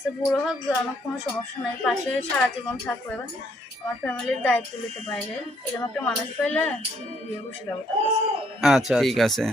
সে বুড়ো হোক আমার কোনো সমস্যা নেই। পাশে সারা জীবন থাকব এবার। আমার ফ্যামিলির দায়িত্ব নিতে পারলে এরকম একটা মানুষ পাইলে বিয়ে বসে দেবো আচ্ছা ঠিক আছে।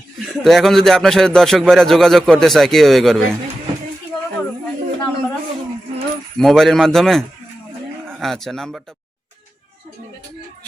তো এখন যদি আপনার সাথে দর্শক ভাইরা যোগাযোগ করতে চায় কীভাবে করবে? কীভাবে করব? মোবাইলের মাধ্যমে? আচ্ছা নাম্বারটা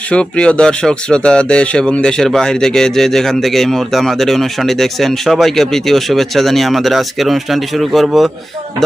সুপ্রিয় দর্শক, শ্রোতা, দেশ এবং দেশের বাহির থেকে যে যেখান থেকে এই মুহূর্তে আমাদের এই অনুষ্ঠানটি দেখছেন, সবাইকে প্রীতি ও শুভেচ্ছা জানিয়ে আমাদের আজকের অনুষ্ঠানটি শুরু করব।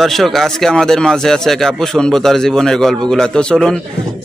দর্শক, আজকে আমাদের মাঝে আছে এক আপু, শুনব তার জীবনের গল্পগুলা। তো চলুন,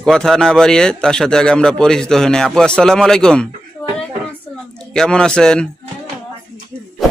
কথা না বাড়িয়ে তার সাথে আগে আমরা পরিচিত হই নাই। আপু, আসসালামু আলাইকুম। কেমন আছেন?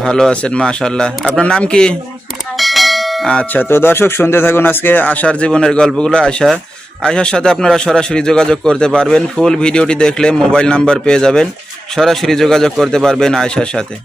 ভালো আছেন মাশাল্লাহ আপনার নাম কি? আচ্ছা তো দর্শক, শুনতে থাকুন আজকে আশার জীবনের গল্পগুলো। আশা আশার সাথে আপনারা সরাসরি যোগাযোগ করতে পারবেন। ফুল ভিডিওটি দেখলে মোবাইল নাম্বার পেয়ে যাবেন। সরাসরি যোগাযোগ করতে পারবেন আয়শার সাথে।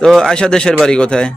তো আয়শা দেশের বাড়ি কোথায়?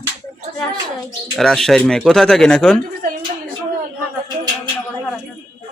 রাজশাহীর মেয়ে। কোথায় থাকেন এখন।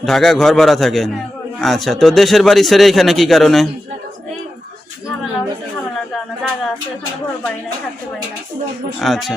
ঢাকা ঘর ভাড়া থাকেন। আচ্ছা তো দেশের বাড়ি ছেড়ে এখানে কি কারণে এই ঝামেলা হয়েছে ঝামেলার কারণে জায়গা আছে এখানে ঘর বাড়ি নাই থাকতে পারি না। আচ্ছা।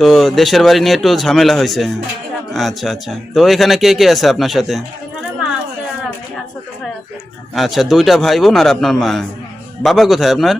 তো দেশের বাড়ি নিয়ে একটু ঝামেলা হয়েছে? আচ্ছা আচ্ছা। তো এখানে কে কে আছে আপনার সাথে? আচ্ছা দুইটা ভাই বোন আর আপনার মা। বাবা কোথায় আপনার?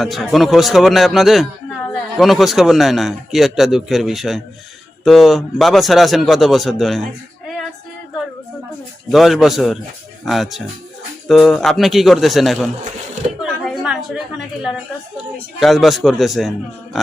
আচ্ছা কোনো খোঁজ খবর নাই আপনাদের? কোনো খোঁজ খবর নাই না? কি একটা দুঃখের বিষয়। তো বাবা ছাড়া আছেন কত বছর ধরে। দশ বছর। আচ্ছা। তো আপনি কি করতেছেন এখন? কাজ বাজ করতেছেন।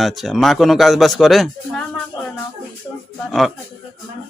আচ্ছা মা কোনো কাজ বাজ করে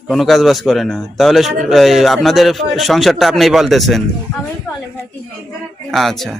কোনো কাজ বাজ করে না। তাহলে আপনাদের সংসারটা আপনি পালতেছেন আচ্ছা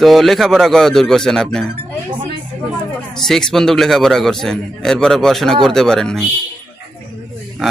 তো লেখাপড়া দূর করছেন আপনি। সিক্স বন্ধুক লেখাপড়া করছেন। এরপরে পড়াশোনা করতে পারেন নাই।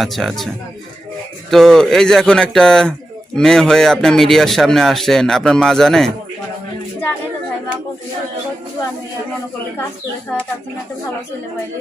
আচ্ছা আচ্ছা। তো এই যে এখন একটা মেয়ে হয়ে আপনি মিডিয়ার সামনে আসছেন আপনার মা জানে? পাইলে পাইলে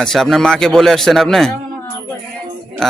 আচ্ছা আপনার মাকে বলে আসছেন আপনি?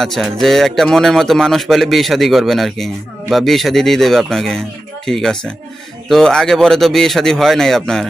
আচ্ছা যে একটা মনের মতো মানুষ পেলে বিয়ে শাদি করবেন আর কি বা বিয়ে শাদি দিয়ে দেবে আপনাকে ঠিক আছে। তো আগে পরে তো বিয়ে শাদি হয় নাই আপনার?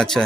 আচ্ছা।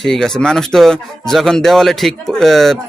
ঠিক আছে, মানুষ তো যখন দেওয়ালে ঠিক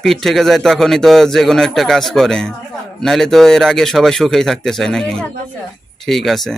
পিঠ থেকে যায় তখনই তো যে কোনো একটা কাজ করে। নাইলে তো এর আগে সবাই সুখেই থাকতে চায় নাকি? ঠিক আছে।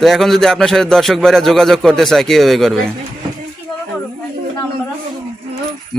তো এখন যদি আপনার সাথে দর্শক ভাইরা যোগাযোগ করতে চায় কীভাবে করবে?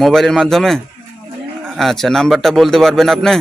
মোবাইলের মাধ্যমে? আচ্ছা নাম্বারটা বলতে পারবেন আপনি?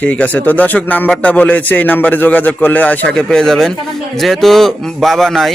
ঠিক আছে। তো দর্শক, নাম্বারটা বলেছি, এই নাম্বারে যোগাযোগ করলে আয়সাকে পেয়ে যাবেন। যেহেতু বাবা নাই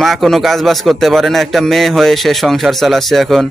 মা কোনো কাজ বাজ করতে পারে না, একটা মেয়ে হয়ে সে সংসার চালাচ্ছে এখন।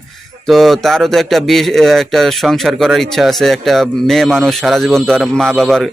তো তারও তো একটা বিষ একটা সংসার করার ইচ্ছা আছে, একটা মেয়ে মানুষ সারা জীবন তো আর মা বাবার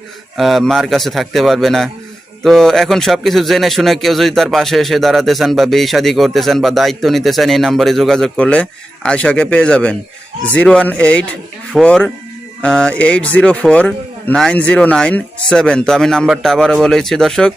মার কাছে থাকতে পারবে না। তো এখন সব কিছু জেনে শুনে কেউ যদি তার পাশে এসে দাঁড়াতে চান বা বিয়ে শাদি করতে চান বা দায়িত্ব নিতে চান, এই নাম্বারে যোগাযোগ করলে আয়সাকে পেয়ে যাবেন। Zero one eight four eight zero four nine zero nine seven তো আমি নাম্বারটা আবারও বলেছি দর্শক।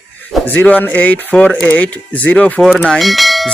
Zero one eight four eight zero four nine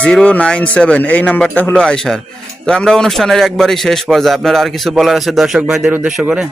zero nine seven এই নাম্বারটা হলো আয়সার তো আমরা অনুষ্ঠানের একবারই শেষ পর্যায়ে আপনার আর কিছু বলার আছে দর্শক ভাইদের উদ্দেশ্য করে?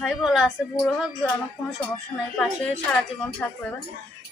ভাই বলা আছে বুড়ো হোক আমার কোনো সমস্যা নাই পাশে সারা জীবন থাকব।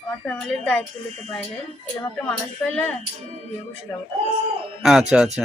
আমার ফ্যামিলির দায়িত্ব নিতে পারলে এরকম একটা মানুষ পাইলে বিয়ে বসে দেবো আচ্ছা আচ্ছা।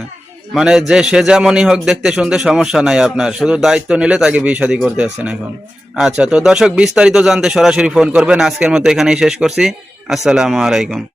মানে যে সে যেমনই হোক দেখতে শুনতে সমস্যা নাই আপনার। শুধু দায়িত্ব নিলে তাকে বিয়ে শাদী করতে আসছেন এখন। আচ্ছা তো দর্শক বিস্তারিত জানতে সরাসরি ফোন করবেন। আজকের মতো এখানেই শেষ করছি। আসসালামু আলাইকুম।